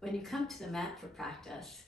When you come to the mat for practice,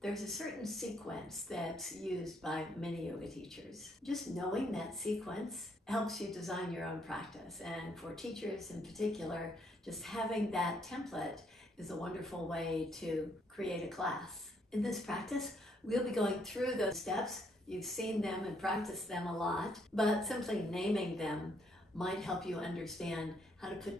there's a certain sequence that's used by many yoga teachers. Just knowing that sequence helps you design your own practice. And for teachers in particular, just having that template is a wonderful way to create a class. In this practice, we'll be going through those steps. You've seen them and practiced them a lot, but simply naming them might help you understand how to put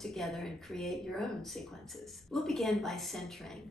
together and create your own sequences. We'll begin by centering.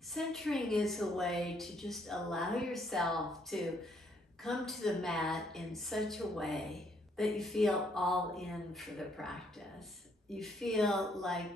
Centering is a way to just allow yourself to come to the mat in such a way that you feel all in for the practice. You feel like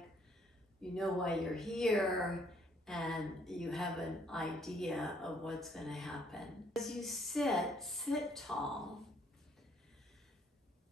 you know why you're here and you have an idea of what's going to happen. As you sit, sit tall.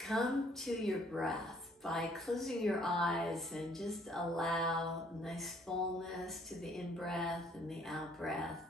Come to your breath by closing your eyes and just allow nice fullness to the in-breath and the out-breath.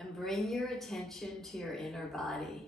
And bring your attention to your inner body.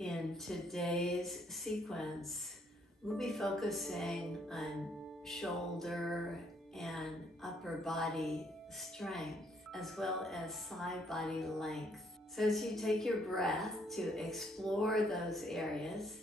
In today's sequence, we'll be focusing on shoulder and upper body strength, as well as side body length. So as you take your breath to explore those areas,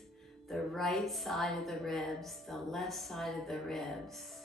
the right side of the ribs, the left side of the ribs,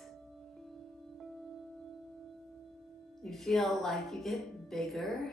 you feel like you get bigger,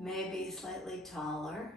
maybe slightly taller.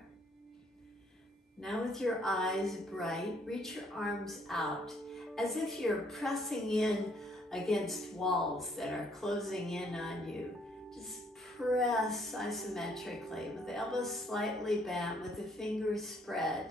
Now with your eyes bright, reach your arms out as if you're pressing in against walls that are closing in on you. Just press isometrically with the elbows slightly bent, with the fingers spread.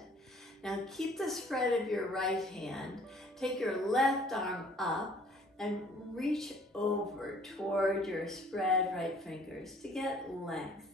Now keep the spread of your right hand. Take your left arm up and reach over toward your spread right fingers to get length.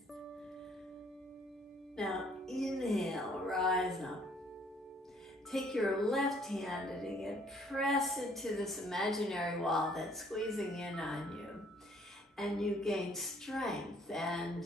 Now inhale, rise up. Take your left hand and again press it to this imaginary wall that's squeezing in on you. And you gain strength and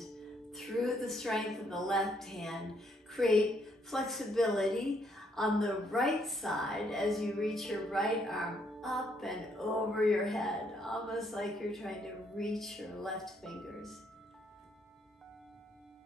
through the strength of the left hand, create flexibility on the right side as you reach your right arm up and over your head, almost like you're trying to reach your left fingers.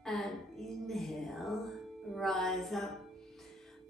And inhale, rise up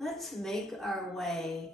let's make our way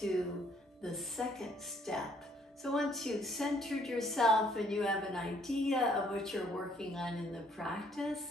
to the second step. So once you've centered yourself and you have an idea of what you're working on in the practice,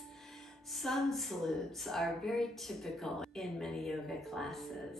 sun salutes are very typical in many yoga classes.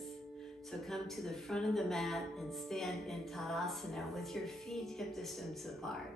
So come to the front of the mat and stand in Tadasana with your feet hip distance apart.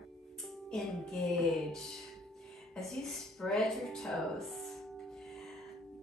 Engage. As you spread your toes,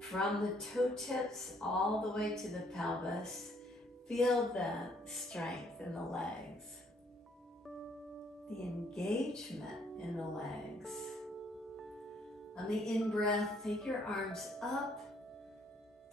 from the toe tips all the way to the pelvis, feel the strength in the legs, the engagement in the legs. On the in-breath, take your arms up,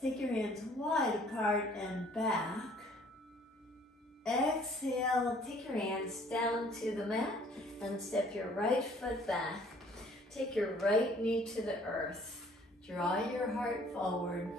take your hands wide apart and back. Exhale, take your hands down to the mat and step your right foot back. Take your right knee to the earth. Draw your heart forward.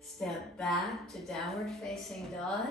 Step back to downward facing dog.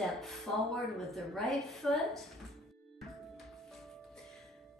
Step forward with the right foot.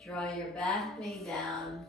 Draw your back knee down.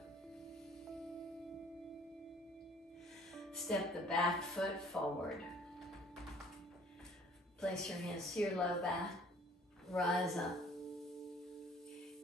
Step the back foot forward. Place your hands to your low back. Rise up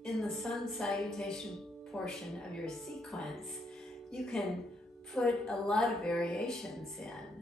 in the sun salutation portion of your sequence, you can put a lot of variations in.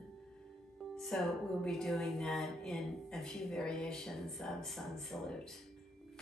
So we'll be doing that in a few variations of sun salute.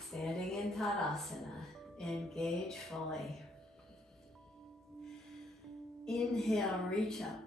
Standing in Tadasana, engage fully. Inhale, reach up.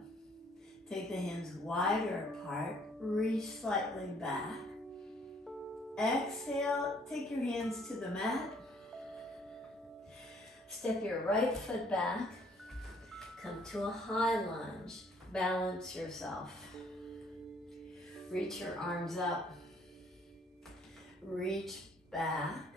Take the hands wider apart, reach slightly back. Exhale, take your hands to the mat Step your right foot back. Come to a high lunge. Balance yourself. Reach your arms up. Reach back.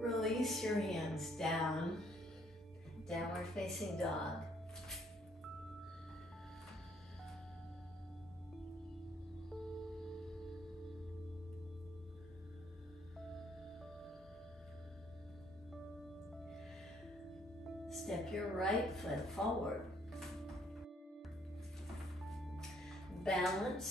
Release your hands down. Downward facing dog.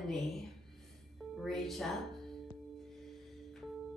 The knee. Reach up.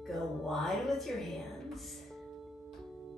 Go wide with your hands.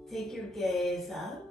Take your gaze up.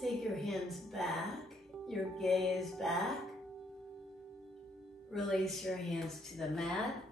Take your hands back, your gaze back. Release your hands to the mat.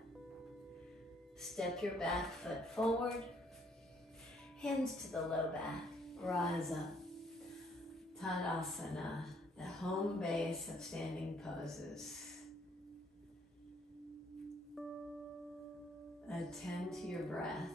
Step your back foot forward. Hands to the low back. Rise up. Tadasana, the home base of standing poses. Attend to your breath.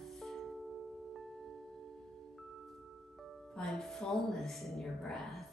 Find fullness in your breath.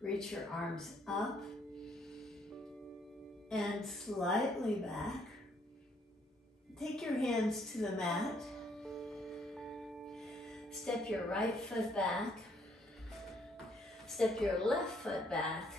Reach your arms up and slightly back. Take your hands to the mat. Step your right foot back. Step your left foot back.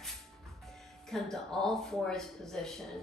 Come to all fours position.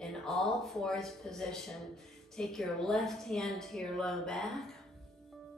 In all fours position, take your left hand to your low back.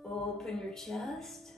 Open your chest.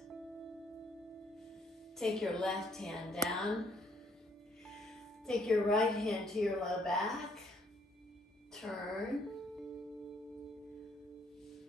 Take your left hand down. Take your right hand to your low back. Turn.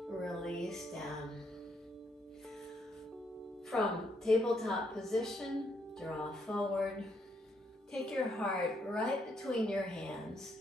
Release down. From tabletop position, draw forward. Take your heart right between your hands.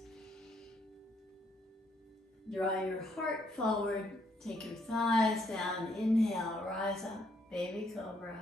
Draw your heart forward. Take your thighs down. Inhale, rise up, baby cobra.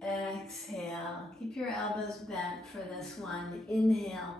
Exhale. Keep your elbows bent for this one. Inhale.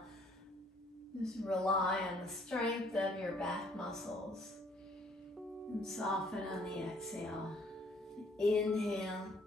Just rely on the strength of your back muscles. And soften on the exhale. Inhale.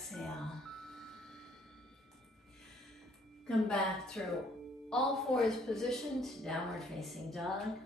Exhale. Come back through all fours position to downward facing dog.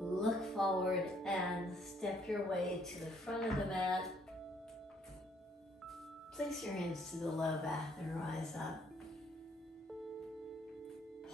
Look forward and step your way to the front of the mat. Place your hands to the low back and rise up.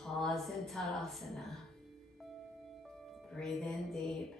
Pause in Tadasana. Breathe in deep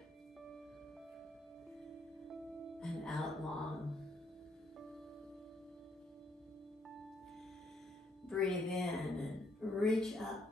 and out long. Breathe in and reach up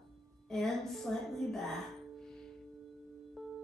and slightly back.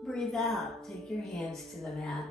Breathe out, take your hands to the mat.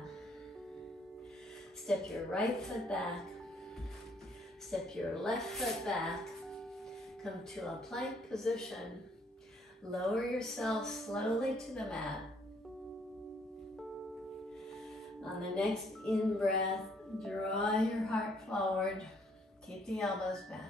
Step your right foot back. Step your left foot back. Come to a plank position. Lower yourself slowly to the mat. On the next in breath, draw your heart forward. Keep the elbows bent.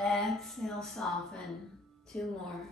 Exhale, soften. Two more.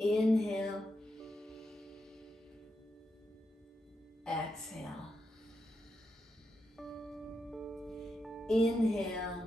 Inhale. Exhale. Inhale.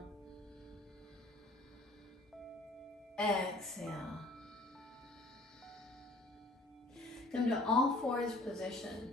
Exhale. Come to all fours position.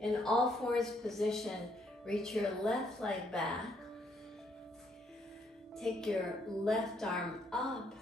In all fours position, reach your left leg back. Take your left arm up.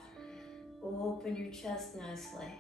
Open your chest nicely.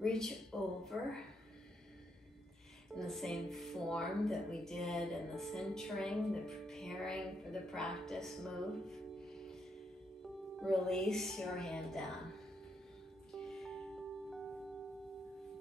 Reach over in the same form that we did in the centering, the preparing for the practice move. Release your hand down.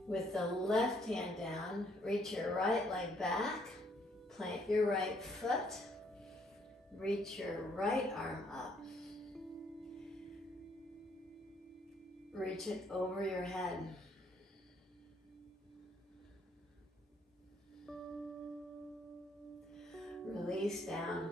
With the left hand down, reach your right leg back, plant your right foot, reach your right arm up. Reach it over your head. Release down.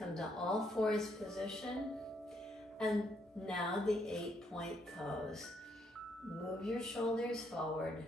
Come to all fours position. And now the eight point pose. Move your shoulders forward.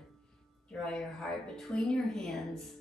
Draw your heart between your hands.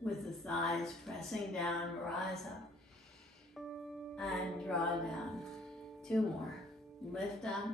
with the thighs pressing down, rise up and draw down. Two more. Lift up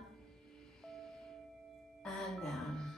and down.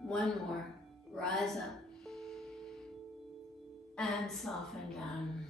One more. Rise up and soften down.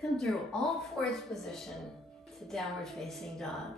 Come through all fours position to downward facing dog.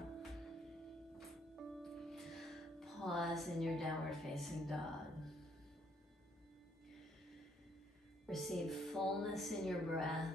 Pause in your downward facing dog. Receive fullness in your breath.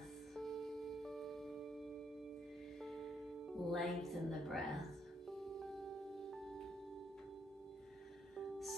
Lengthen the breath.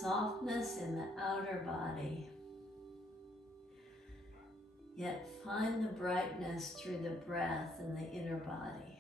Softness in the outer body. Yet find the brightness through the breath in the inner body.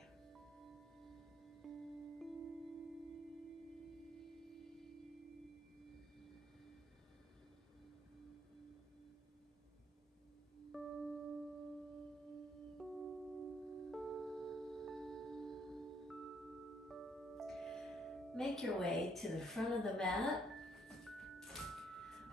Make your way to the front of the mat.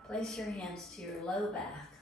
Place your hands to your low back.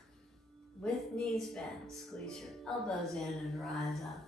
With knees bent, squeeze your elbows in and rise up.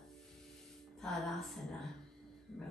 Tadasana.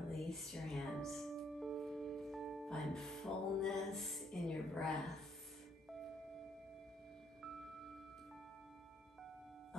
Release your hands. Find fullness in your breath.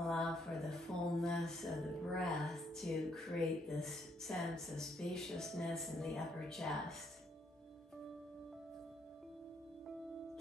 Allow for the fullness of the breath to create this sense of spaciousness in the upper chest.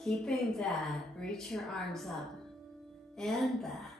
Keeping that, reach your arms up and back.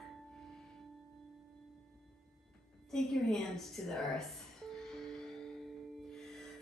Take your hands to the earth.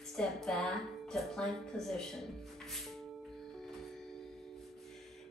Step back to plank position.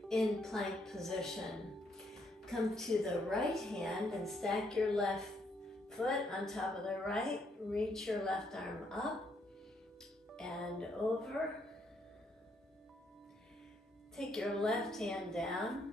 In plank position, come to the right hand and stack your left foot on top of the right. Reach your left arm up and over. Take your left hand down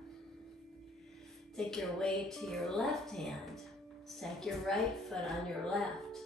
Take your weight to your left hand. Stack your right foot on your left.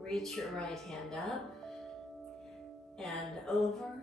Reach your right hand up and over.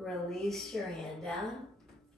Release your hand down.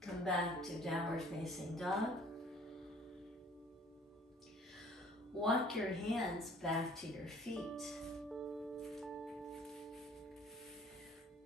Come back to downward facing dog. Walk your hands back to your feet.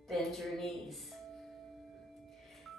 Bend your knees.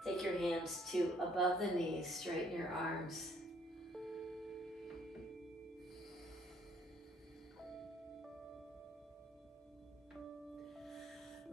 Take your hands to above the knees, straighten your arms.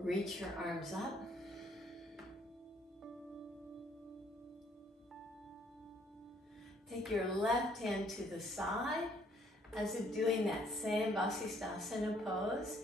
Reach your arms up. Take your left hand to the side as if doing that same Vasisthasana pose.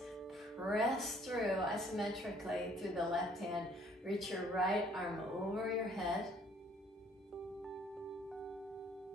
Press through isometrically through the left hand Reach your right arm over your head.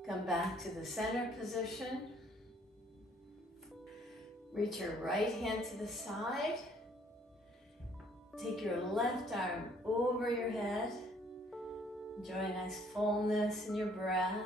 Come back to the center position. Reach your right hand to the side. Take your left arm over your head. Enjoy a nice fullness in your breath.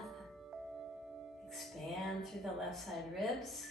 Expand through the left side ribs.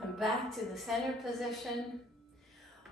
Come back to the center position.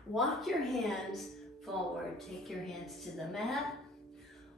Walk your hands forward. Take your hands to the mat.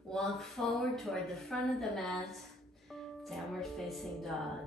Walk forward toward the front of the mat. Downward facing dog.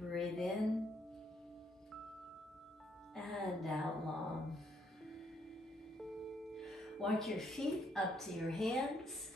Breathe in and out long. Walk your feet up to your hands.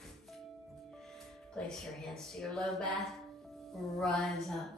Place your hands to your low back. Rise up.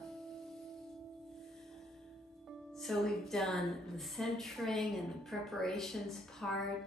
So we've done the centering and the preparations part.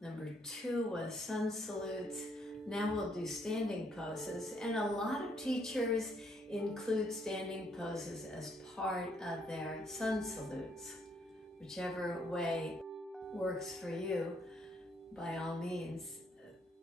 Number two was sun salutes. Now we'll do standing poses. And a lot of teachers include standing poses as part of their sun salutes. Whichever way works for you, by all means,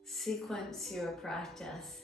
sequence your practice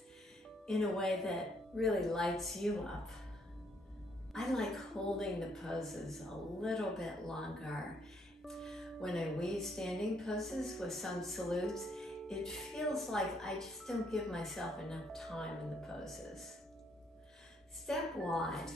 in a way that really lights you up. I like holding the poses a little bit longer. When I weave standing poses with sun salutes, it feels like I just don't give myself enough time in the poses. Step wide.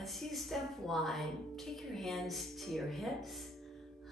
As you step wide, take your hands to your hips,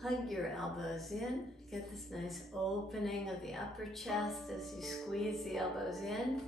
Hug your elbows in. Get this nice opening of the upper chest as you squeeze the elbows in.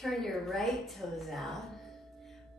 Turn your right toes out.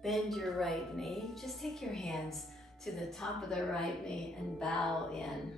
Bend your right knee. Just take your hands to the top of the right knee and bow in.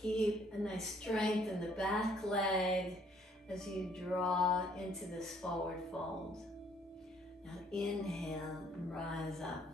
Keep a nice strength in the back leg as you draw into this forward fold. Now inhale and rise up.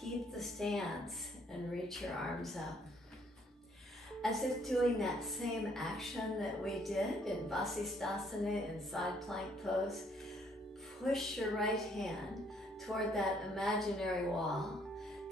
Keep the stance and reach your arms up. As if doing that same action that we did in Vasisthasana in side plank pose, push your right hand toward that imaginary wall.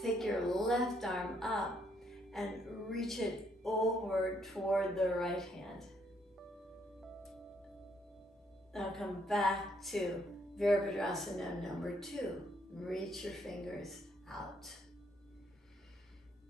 Take your left arm up and reach it over toward the right hand. Now come back to Virabhadrasana number two. Reach your fingers out.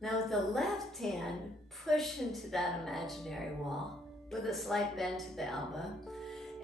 Now with the left hand, push into that imaginary wall with a slight bend to the elbow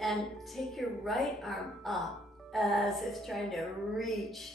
and take your right arm up as if trying to reach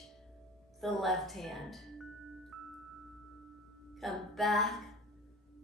the left hand. Come back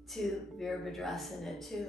to Virabhadrasana 2.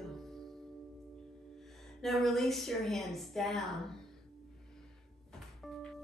Now release your hands down.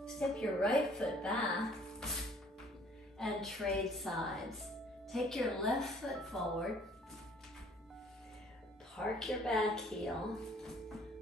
Step your right foot back and trade sides. Take your left foot forward. Park your back heel.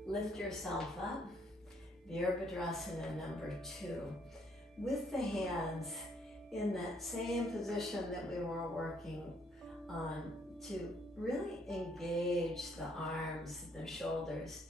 Lift yourself up. Virabhadrasana number two. With the hands in that same position that we were working on to really engage the arms, the shoulders,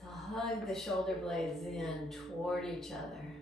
to hug the shoulder blades in toward each other.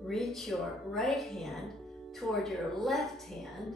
Reach your right hand toward your left hand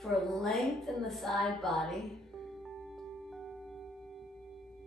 for length in the side body.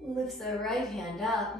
Lift the right hand up.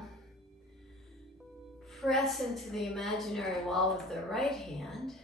Press into the imaginary wall with the right hand.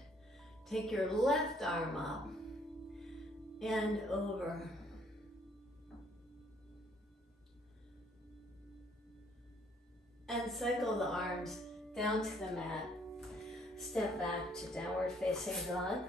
Take your left arm up and over. And cycle the arms down to the mat Step back to downward facing dog.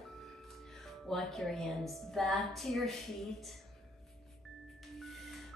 Walk your hands back to your feet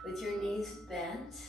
with your knees bent.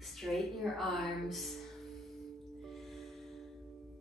Straighten your arms.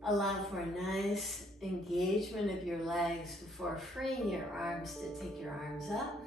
Allow for a nice engagement of your legs before freeing your arms to take your arms up.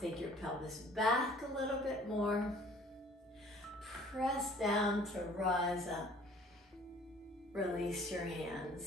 Take your pelvis back a little bit more. Press down to rise up. Release your hands.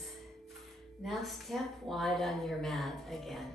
Now step wide on your mat again.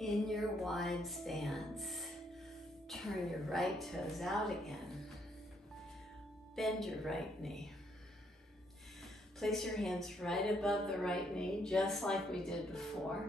In your wide stance, turn your right toes out again. Bend your right knee. Place your hands right above the right knee, just like we did before.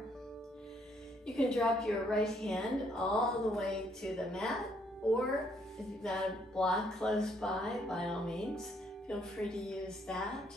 You can drop your right hand all the way to the mat, or if you've got a block close by, by all means, Feel free to use that.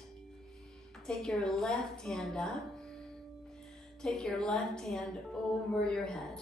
Take your left hand up. Take your left hand over your head.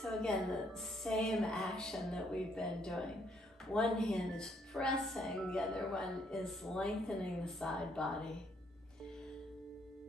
So again, the same action that we've been doing. One hand is pressing, the other one is lengthening the side body.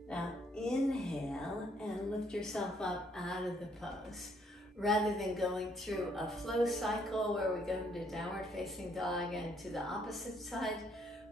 Now inhale and lift yourself up out of the pose rather than going through a flow cycle where we go to downward facing dog and to the opposite side,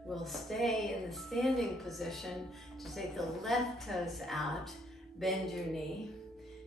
we'll stay in the standing position to take the left toes out, bend your knee,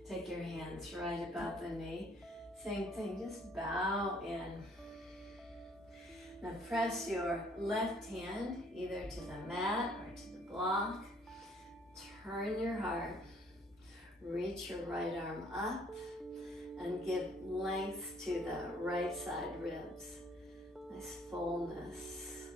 take your hands right above the knee. Same thing, just bow in. Now press your left hand either to the mat or to the block. Turn your heart. Reach your right arm up and give length to the right side ribs. Nice fullness.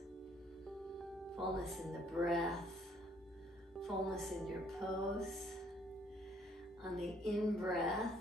Fullness in the breath. Fullness in your pose. On the in breath,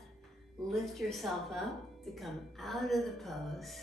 lift yourself up to come out of the pose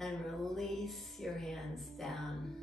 and release your hands down.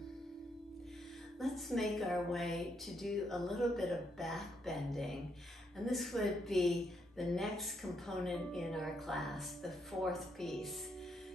Let's make our way to do a little bit of back bending. And this would be the next component in our class, the fourth piece.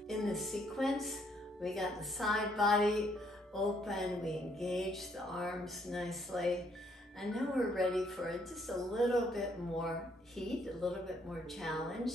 In the sequence, we got the side body open, we engage the arms nicely, I know we're ready for just a little bit more heat, a little bit more challenge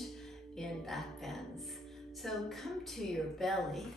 in back bends. So come to your belly.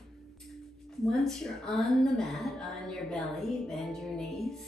Once you're on the mat, on your belly, bend your knees.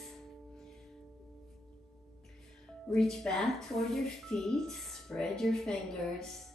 Reach back toward your feet, spread your fingers.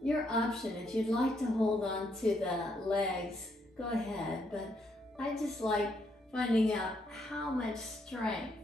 Your option, if you'd like to hold on to the legs, go ahead, but I just like finding out how much strength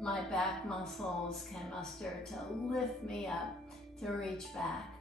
my back muscles can muster to lift me up, to reach back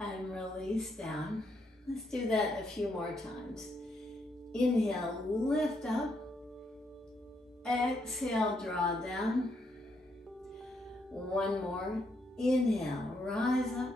and release down. Let's do that a few more times. Inhale, lift up. Exhale, draw down. One more. Inhale, rise up.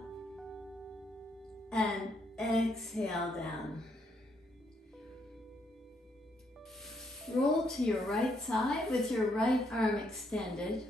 And exhale down. Roll to your right side with your right arm extended.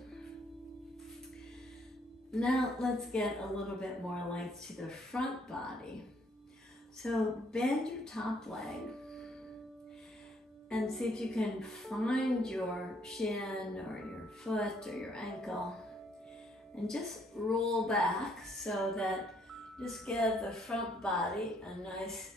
Now let's get a little bit more length to the front body. So bend your top leg and see if you can find your shin or your foot or your ankle and just roll back so that just give the front body a nice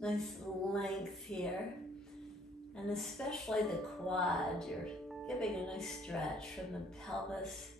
nice length here. And especially the quad you're giving a nice stretch from the pelvis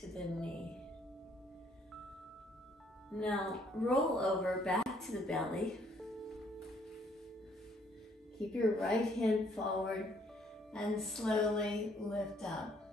to the knee. Now roll over back to the belly. Keep your right hand forward and slowly lift up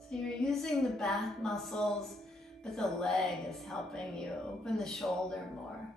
so you're using the back muscles but the leg is helping you open the shoulder more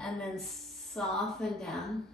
and then soften down.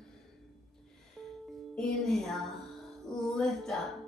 Inhale, lift up.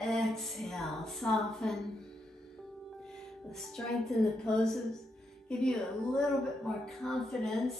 Exhale, soften. Strengthen the poses. Give you a little bit more confidence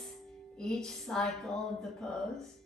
each cycle of the pose.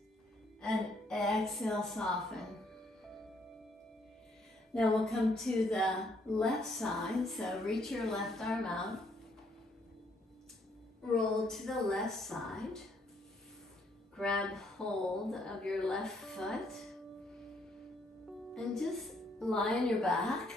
And exhale, soften. Now we'll come to the left side. So reach your left arm out roll to the left side. Grab hold of your left foot and just lie on your back.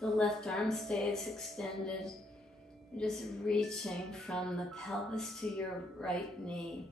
The left arm stays extended. Just reaching from the pelvis to your right knee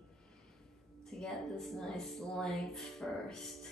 to get this nice length first.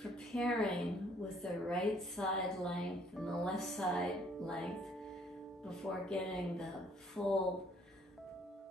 Preparing with the right side length and the left side length before getting the full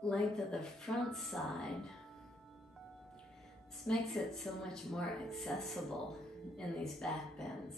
length of the front side. This makes it so much more accessible in these back bends.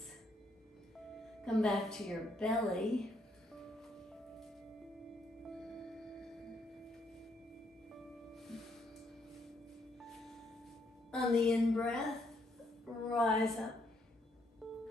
Come back to your belly. On the in breath, rise up.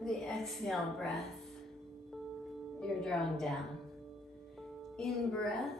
The exhale breath, you're drawing down in breath,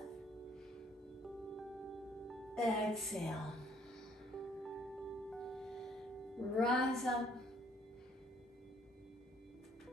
exhale. Rise up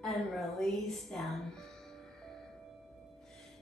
and release down.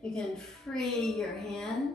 You can free your hand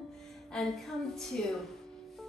and come to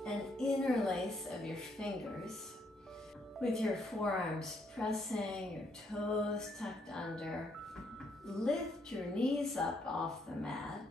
an interlace of your fingers with your forearms pressing, your toes tucked under. Lift your knees up off the mat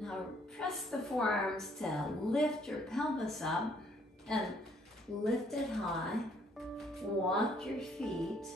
now press the forearms to lift your pelvis up and lift it high. Walk your feet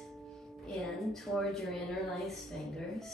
in towards your interlaced fingers.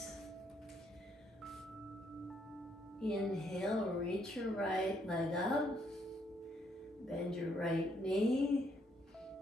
Inhale, reach your right leg up. Bend your right knee.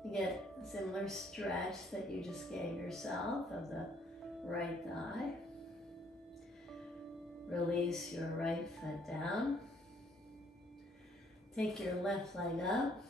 You get a similar stretch that you just gave yourself of the right thigh. Release your right foot down. Take your left leg up.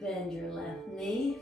Bend your left knee.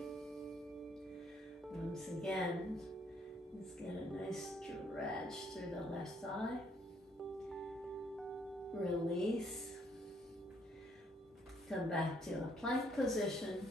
Once again, let's get a nice stretch through the left thigh. Release. Come back to a plank position.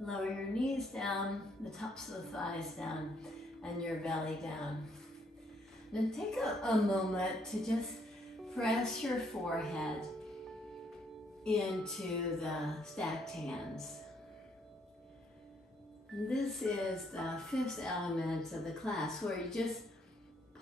Lower your knees down, the tops of the thighs down and your belly down. Then take a, a moment to just press your forehead into the stacked hands. This is the fifth element of the class where you just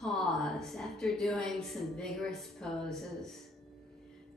pause after doing some vigorous poses.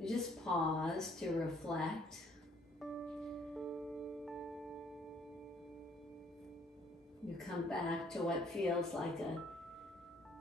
You just pause to reflect. You come back to what feels like a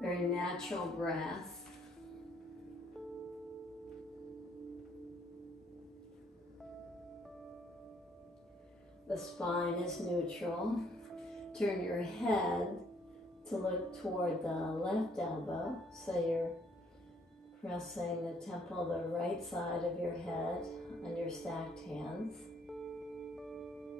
very natural breath. The spine is neutral. Turn your head to look toward the left elbow. So you're pressing the temple, the right side of your head on your stacked hands.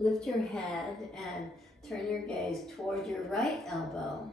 Lift your head and turn your gaze toward your right elbow.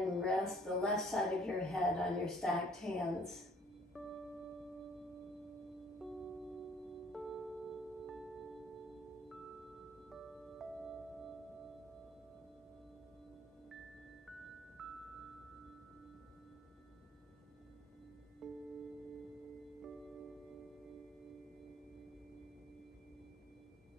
And rest the left side of your head on your stacked hands.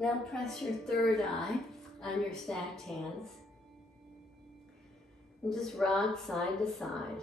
Now press your third eye on your stacked hands and just rock side to side.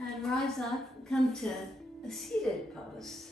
And rise up, come to seated pose.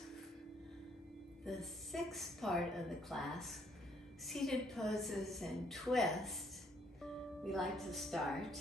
The sixth part of the class, seated poses and twists, we like to start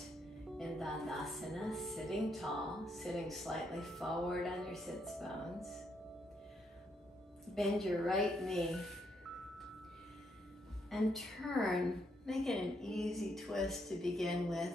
in Dandasana, sitting tall, sitting slightly forward on your sits bones. Bend your right knee and turn, make it an easy twist to begin with.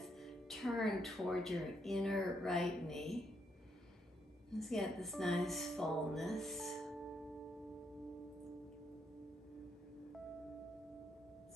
Turn toward your inner right knee Let's get this nice fullness.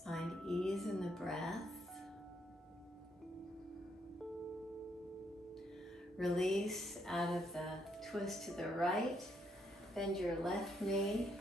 Find ease in the breath. Release out of the twist to the right. Bend your left knee.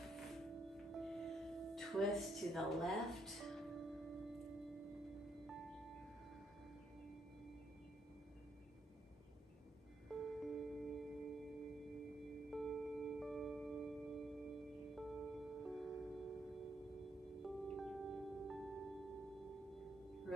Twist to the left.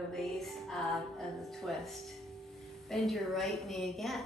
Release out of the twist. Bend your right knee again.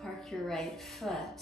Park your right foot.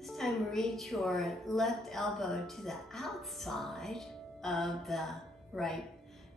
This time reach your left elbow to the outside of the right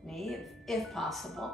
knee, if, if possible.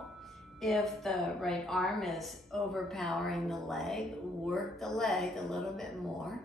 If the right arm is overpowering the leg, work the leg a little bit more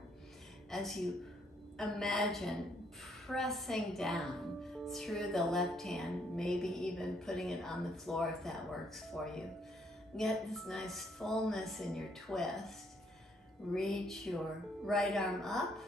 as you imagine pressing down through the left hand, maybe even putting it on the floor if that works for you. Get this nice fullness in your twist. Reach your right arm up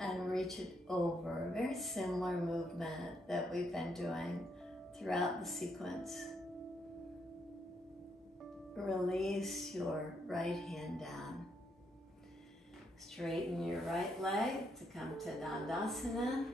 and reach it over. A very similar movement that we've been doing throughout the sequence. Release your right hand down. Straighten your right leg to come to Dandasana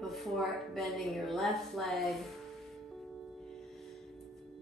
before bending your left leg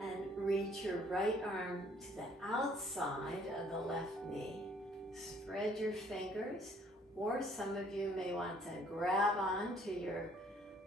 and reach your right arm to the outside of the left knee. Spread your fingers, or some of you may want to grab on to your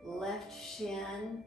left shin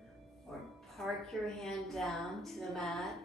or park your hand down to the mat.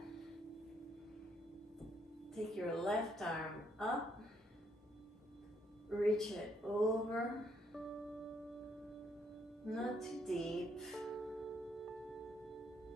Take your left arm up, reach it over Not too deep.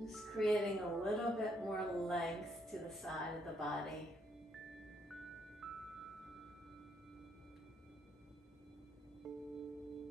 Just creating a little bit more length to the side of the body.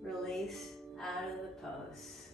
Release out of the pose.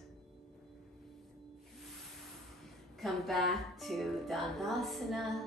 Come back to Dandasana.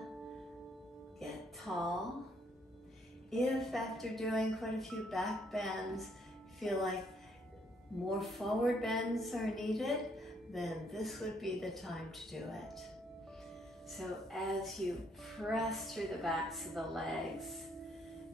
Get tall. If after doing quite a few back bends, feel like more forward bends are needed, then this would be the time to do it. So as you press through the backs of the legs,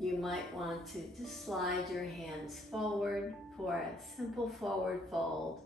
you might want to just slide your hands forward for a simple forward fold.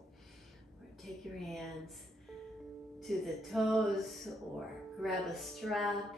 Or take your hands to the toes or grab a strap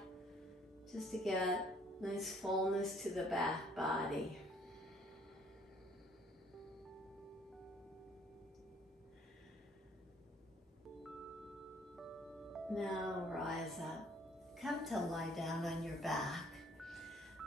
just to get nice fullness to the back body. Now rise up. Come to lie down on your back.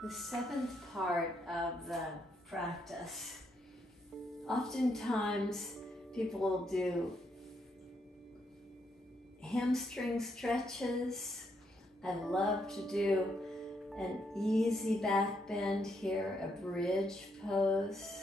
The seventh part of the practice. Oftentimes, people will do hamstring stretches. I love to do an easy back bend here, a bridge pose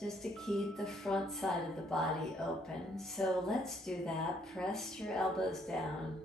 just to keep the front side of the body open. So let's do that. Press your elbows down.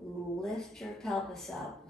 Lift your pelvis up.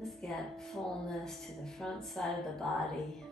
Let's get fullness to the front side of the body.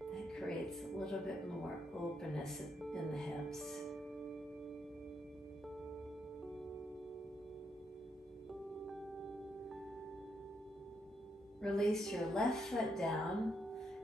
That creates a little bit more openness in the hips. Release your left foot down.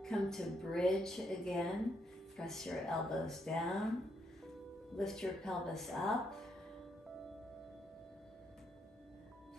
Come to bridge again. Press your elbows down. Lift your pelvis up.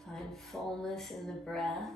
Find fullness in the breath.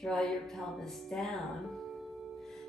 Draw your pelvis down.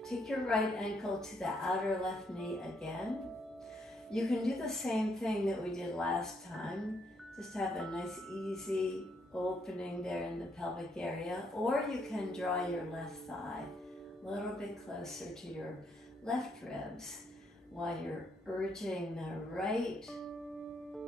Take your right ankle to the outer left knee again. You can do the same thing that we did last time just have a nice easy opening there in the pelvic area, or you can draw your left thigh a little bit closer to your left ribs while you're urging the right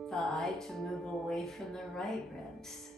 thigh to move away from the right ribs.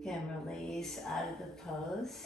Again, release out of the pose.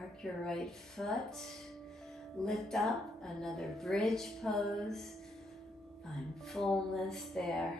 Park your right foot. Lift up, another bridge pose. Find fullness there.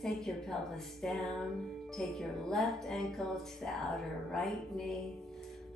Take your pelvis down. Take your left ankle to the outer right knee.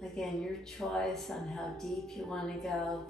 Again, your choice on how deep you want to go.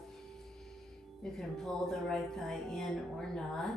You can pull the right thigh in or not.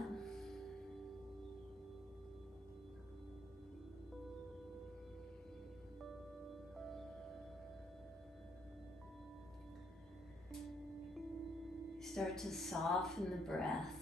Start to soften the breath.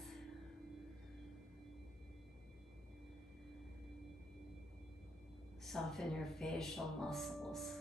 Soften your facial muscles.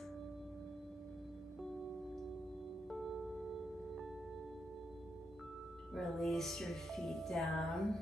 Release your feet down.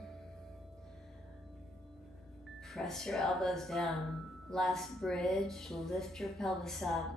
Press your elbows down. Last bridge, lift your pelvis up.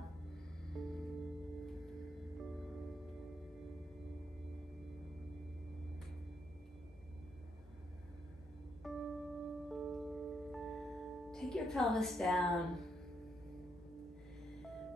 Take your pelvis down.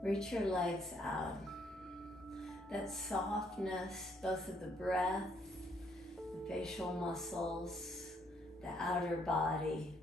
Reach your legs out. That softness, both of the breath, the facial muscles, the outer body.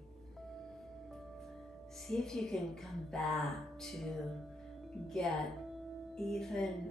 See if you can come back to get even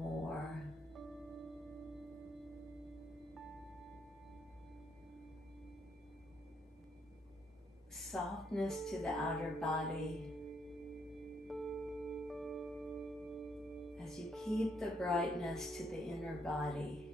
more softness to the outer body as you keep the brightness to the inner body.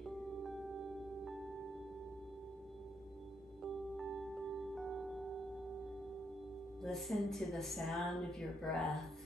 Listen to the sound of your breath.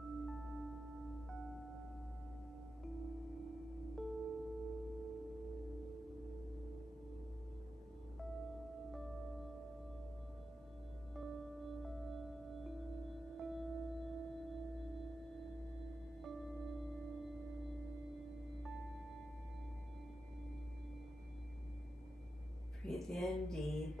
Breathe in deep.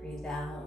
Breathe out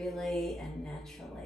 freely and naturally.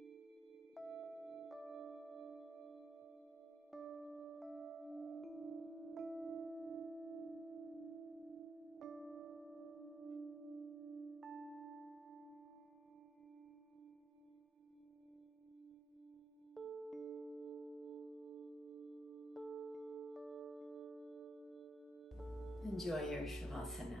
Enjoy your Shavasana.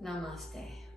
Namaste.